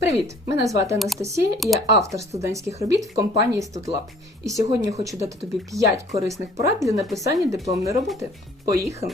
Привіт! Мене звати Анастасія, і я автор студентських робіт в компанії StudLab. І сьогодні я хочу дати тобі 5 корисних порад для написання дипломної роботи. Поїхали!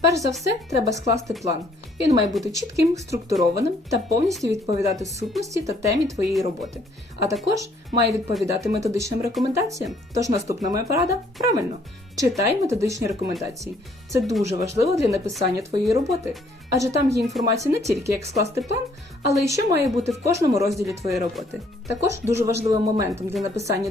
Перш за все, треба скласти план. Він має бути чітким, структурованим та повністю відповідати сутності та темі твоєї роботи. А також має відповідати методичним рекомендаціям. Тож наступна моя порада правильно. Читай методичні рекомендації. Це дуже важливо для написання твоєї роботи, адже там є інформація не тільки як скласти план, але й що має бути в кожному розділі твоєї роботи. Також дуже важливим моментом для написання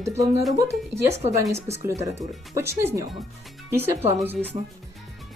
дипломної роботи є складання списку літератури. Почни з нього. Після плану, звісно.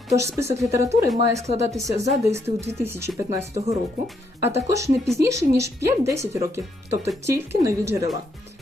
Тож список літератури має складатися за ДСТУ 2015 року, а також не пізніше ніж 5-10 років, тобто тільки нові джерела.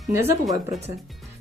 Не забувай про це.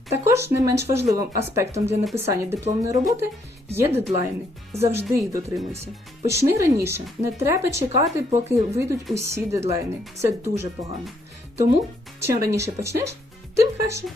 Також не менш важливим аспектом для написання дипломної роботи є дедлайни. Завжди їх дотримуйся. Почни раніше, не треба чекати, поки вийдуть усі дедлайни. Це дуже погано. Тому, чим раніше почнеш, тим краще.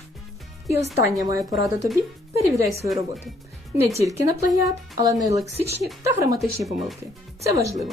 І остання моя порада тобі перевіряй свої роботи. Не тільки на плагіат, але на лексичні та граматичні помилки. Це важливо.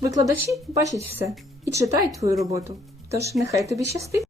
Викладачі бачать все і читають твою роботу. Тож нехай тобі щастить!